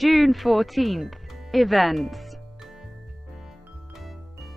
June 14. Events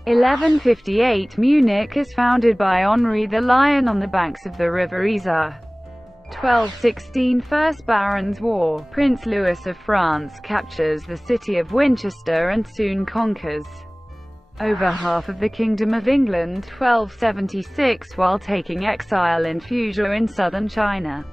1158 Munich is founded by Henry the Lion on the banks of the river Isar. 1216 First Barons' War Prince Louis of France captures the city of Winchester and soon conquers over half of the Kingdom of England 1276 while taking exile in Fuzhou in southern China,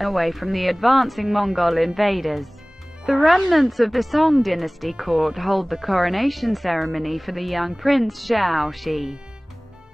away from the advancing Mongol invaders. The remnants of the Song dynasty court hold the coronation ceremony for the young Prince Xiaoxi,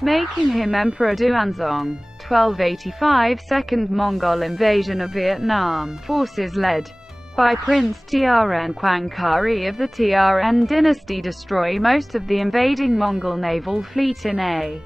making him Emperor Duanzong. 1285 Second Mongol invasion of Vietnam, forces led by Prince Trn Quang Kari of the Trn dynasty destroy most of the invading Mongol naval fleet in a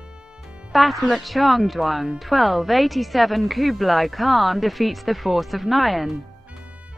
battle at Chongduang. 1287 Kublai Khan defeats the force of Nayan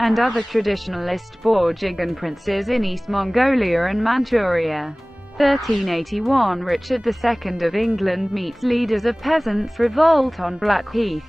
and other traditionalist Borjigin princes in East Mongolia and Manchuria. 1381 Richard II of England meets leaders of peasants' revolt on Blackheath.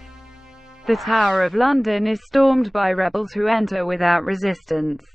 The Tower of London is stormed by rebels who enter without resistance.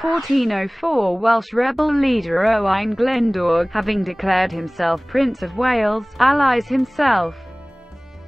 1404 Welsh rebel leader Owain Glyndwr, having declared himself Prince of Wales, allies himself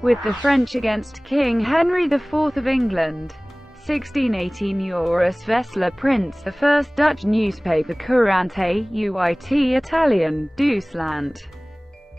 with the French against King Henry IV of England. 1618 Joris Veseler prints the first Dutch newspaper Courante, UIT Italian, Duitsland,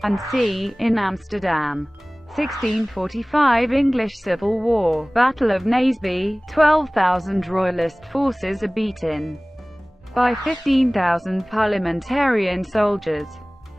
and C. in Amsterdam. 1645 English Civil War, Battle of Naseby, 12,000 royalist forces are beaten by 15,000 parliamentarian soldiers.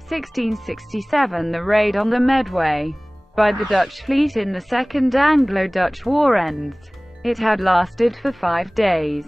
1667 The raid on the Medway by the Dutch fleet in the Second Anglo-Dutch War ends. It had lasted for five days,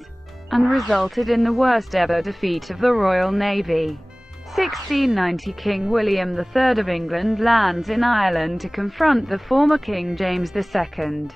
and resulted in the worst ever defeat of the Royal Navy. 1690 King William III of England lands in Ireland to confront the former King James II.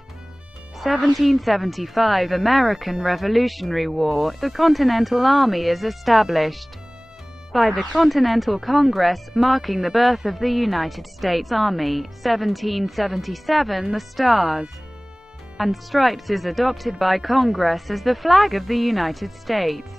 1775 American Revolutionary War, the Continental Army is established by the Continental Congress, marking the birth of the United States Army. 1777 The Stars and Stripes is adopted by Congress as the flag of the United States.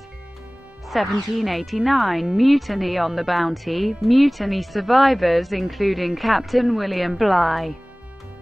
1789 Mutiny on the Bounty, mutiny survivors including Captain William Bligh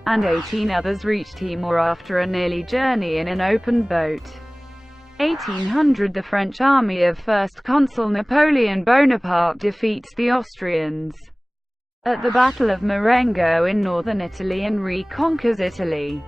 and 18 others reach Timor after a nearly journey in an open boat. 1800 The French army of First Consul Napoleon Bonaparte defeats the Austrians at the Battle of Marengo in northern Italy and reconquers Italy.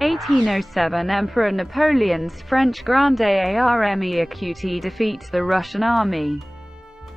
1807 Emperor Napoleon's French Grande Armée Écoutée defeats the Russian army.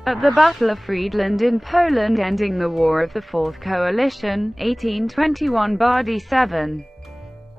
At the Battle of Friedland in Poland ending the War of the Fourth Coalition, 1821 Badi VII,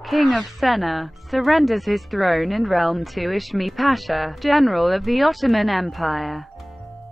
King of Sennar, surrenders his throne and realm to Ismail Pasha, general of the Ottoman Empire,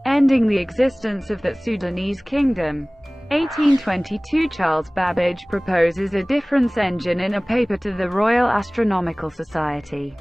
ending the existence of that Sudanese kingdom. 1822 Charles Babbage proposes a difference engine in a paper to the Royal Astronomical Society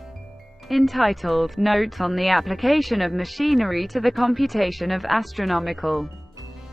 entitled Notes on the Application of Machinery to the Computation of Astronomical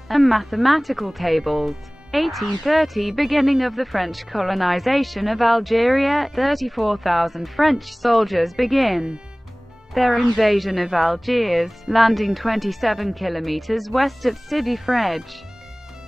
and Mathematical Tables. 1830 Beginning of the French colonization of Algeria, 34,000 French soldiers begin their invasion of Algiers, landing 27 kilometers west at Sidi Fredj.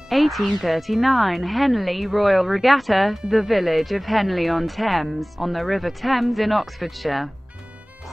1839 Henley Royal Regatta, the village of Henley-on-Thames, on the River Thames in Oxfordshire,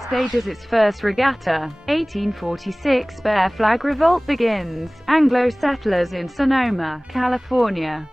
stages its first regatta. 1846 Bear Flag Revolt begins. Anglo settlers in Sonoma, California,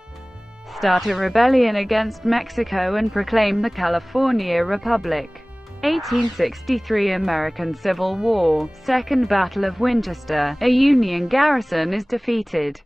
start a rebellion against Mexico and proclaim the California Republic. 1863 American Civil War, Second Battle of Winchester, a Union garrison is defeated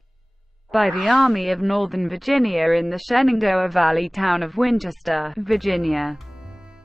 by the Army of Northern Virginia in the Shenandoah Valley town of Winchester, Virginia.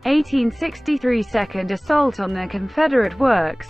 1863 Second assault on the Confederate works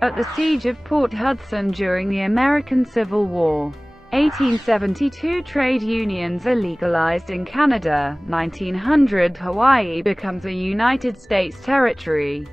at the Siege of Port Hudson during the American Civil War. 1872 Trade unions are legalized in Canada. 1900 Hawaii becomes a United States territory.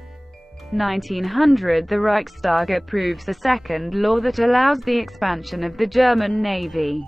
1900 The Reichstag approves the second law that allows the expansion of the German Navy.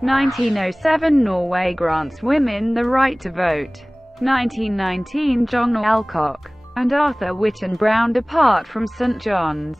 1907 Norway grants women the right to vote. 1919 John Alcock, and Arthur Whitten Brown depart from St. John's,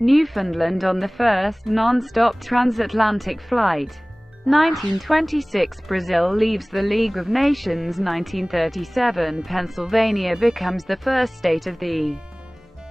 Newfoundland on the first non-stop transatlantic flight. 1926 Brazil leaves the League of Nations 1937 Pennsylvania becomes the first state of the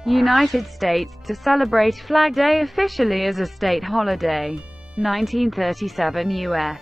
United States to celebrate Flag Day officially as a state holiday. 1937 U.S.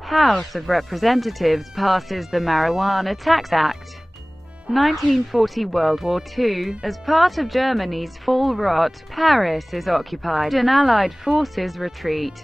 House of Representatives passes the Marijuana Tax Act. 1940 World War II, as part of Germany's fall rot, Paris is occupied and Allied forces retreat.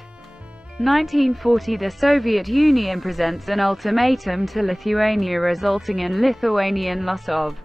1940 The Soviet Union presents an ultimatum to Lithuania resulting in Lithuanian loss of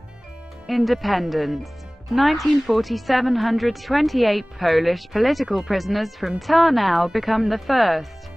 independence. 1940 728 Polish political prisoners from Tarnow become the first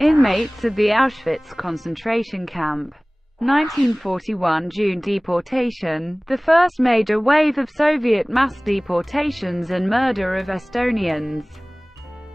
inmates of the Auschwitz concentration camp. 1941 June deportation, the first major wave of Soviet mass deportations and murder of Estonians.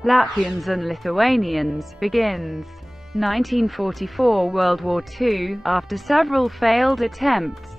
Latvians and Lithuanians, begins. 1944 World War II, after several failed attempts,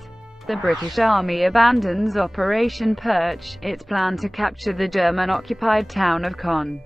the British Army abandons Operation Perch, its plan to capture the German-occupied town of Caen.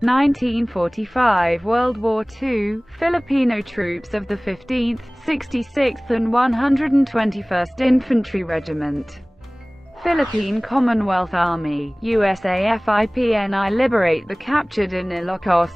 1945 World War II, Filipino troops of the 15th, 66th and 121st Infantry Regiment Philippine Commonwealth Army, USAFIP-NL liberate the captured in Ilocos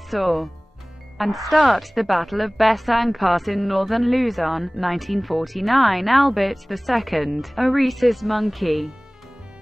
and start the Battle of Besang Pass in northern Luzon, 1949 Albert II, a rhesus monkey,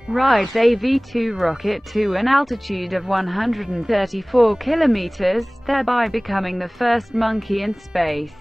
rides a V-2 rocket to an altitude of 134 kilometers, thereby becoming the first monkey in space.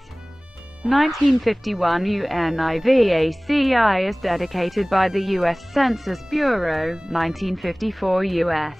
1951 UNIVACI is dedicated by the U.S. Census Bureau, 1954 U.S.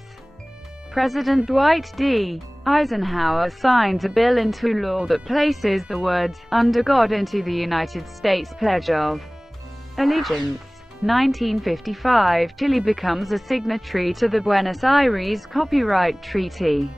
President Dwight D. Eisenhower signs a bill into law that places the words, under God into the United States Pledge of Allegiance. 1955 Chile becomes a signatory to the Buenos Aires Copyright Treaty.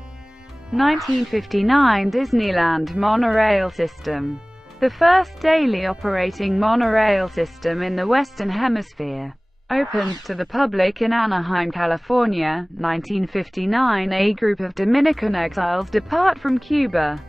1959 Disneyland monorail system the first daily operating monorail system in the Western Hemisphere, opens to the public in Anaheim, California, 1959 A group of Dominican exiles depart from Cuba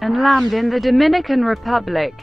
and land in the Dominican Republic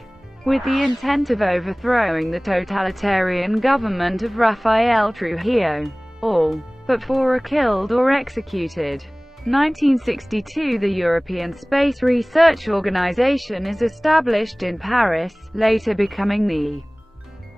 with the intent of overthrowing the totalitarian government of Rafael Trujillo. All but four are killed or executed. 1962 The European Space Research Organization is established in Paris, later becoming the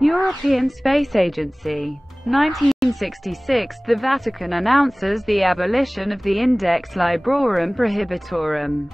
European Space Agency. 1966 The Vatican announces the abolition of the Index Librorum Prohibitorum,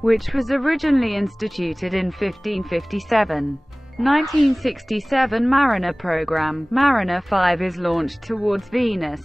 which was originally instituted in 1557. 1967 Mariner program, Mariner 5 is launched towards Venus.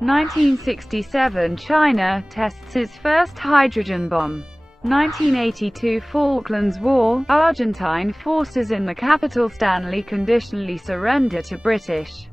1967 China tests its first hydrogen bomb. 1982 Falklands War, Argentine forces in the capital Stanley conditionally surrender to British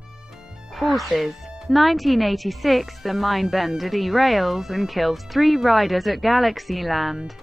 forces. 1986 The Mindbender derails and kills three riders at Galaxyland.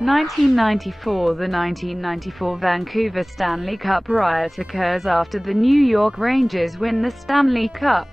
1994 The 1994 Vancouver Stanley Cup riot occurs after the New York Rangers win the Stanley Cup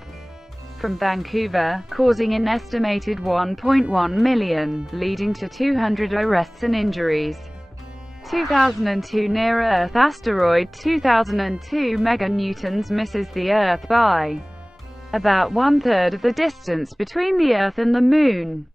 from Vancouver, causing an estimated 1.1 million, leading to 200 arrests and injuries. 2002 Near-Earth asteroid 2002 meganewtons misses the Earth by about one-third of the distance between the Earth and the Moon.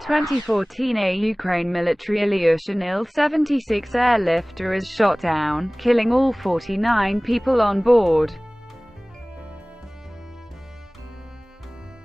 2014 A Ukraine military Ilyushin Il-76 airlifter is shot down, killing all 49 people on board.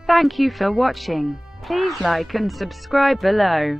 Thank you for watching. Please like and subscribe below.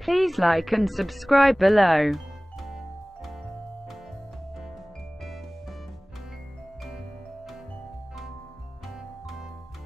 Please like and subscribe below.